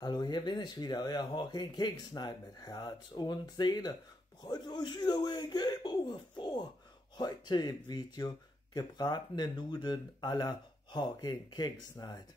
Hallo, hier bin ich wieder, euer Hawking Kings Night mit Herz und Seele. Bereitet euch wieder euer Game Over vor. Heute im Video gebratene Nudeln aller Hawking Kings Night.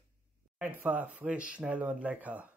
Einfach frisch, schnell und lecker.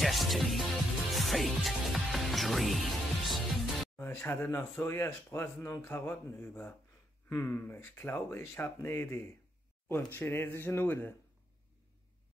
Destiny, fate, dreams. Ich hatte noch Sojasprossen und Karotten über. Hm, ich glaube, ich habe eine Idee. Und chinesische Nudeln.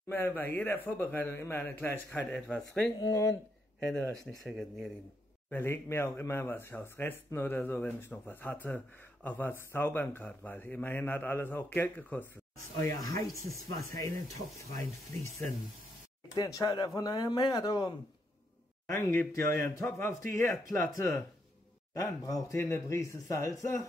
Immer bei jeder Vorbereitung immer eine Kleinigkeit etwas trinken und hätte euch nicht vergessen, ihr Lieben. Überlegt mir auch immer, was ich aus Resten oder so, wenn ich noch was hatte, auf was zaubern kann, weil immerhin hat alles auch Geld gekostet. Lasst euer heißes Wasser in den Topf reinfließen. Den Schalter von eurem Herd um. Dann gebt ihr euren Topf auf die Herdplatte. Dann braucht ihr eine Prise Salsa.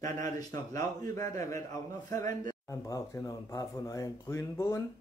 Dann hatte ich noch Lauch über, der wird auch noch verwendet. Dann braucht ihr noch ein paar von euren grünen Bohnen.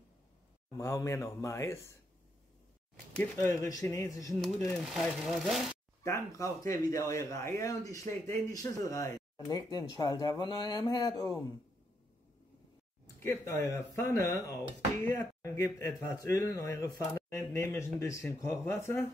Dann brauchen wir noch Mais. Gebt eure chinesischen Nudeln heiße Wasser. Dann braucht ihr wieder eure Eier und die schlägt ihr in die Schüssel rein. Dann legt den Schalter von eurem Herd um. Gebt eure Pfanne auf die Herd. Dann gebt etwas Öl in eure Pfanne. Entnehme ich ein bisschen Kochwasser.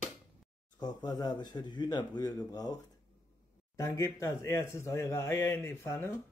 Das Kochwasser habe ich für die Hühnerbrühe gebraucht. Dann gebt als erstes eure Eier in die Pfanne.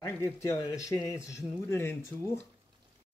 Dann gebt ihr eure chinesischen Nudeln hinzu.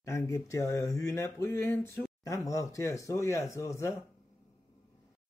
Dann gebt ihr eure Hühnerbrühe hinzu. Dann braucht ihr Sojasauce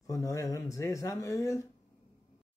von eurem Sesamöl.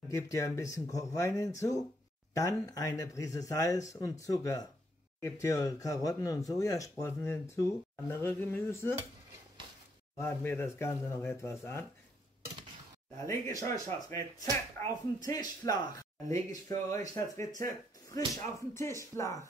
Dann gebt ihr ein bisschen Kochwein hinzu. Dann eine Prise Salz und Zucker. Gebt eure Karotten und Sojasprossen hinzu. Andere Gemüse. Braten wir das Ganze noch etwas an. Da lege ich euch das Rezept auf den Tisch flach. Dann lege ich für euch das Rezept frisch auf den Tisch flach.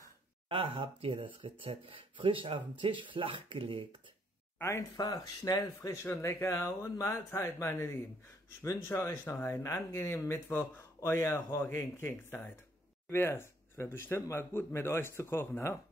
Da habt ihr das Rezept frisch auf den Tisch flach gelegt. Einfach, schnell, frisch und lecker und Mahlzeit, meine Lieben. Ich wünsche euch noch einen angenehmen Mittwoch, euer Hawking Kings Night. Wie wär's? Es wäre bestimmt mal gut, mit euch zu kochen, ha?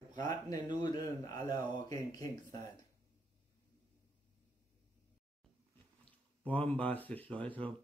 Gebratene Nudeln aller Hawking Kings Night. Bombastisch, Leute.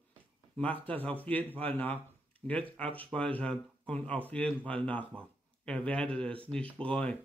Macht das auf jeden Fall nach. Jetzt abspeichern und auf jeden Fall nachmachen. Ihr werdet es nicht bereuen.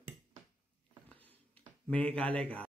Mega lecker.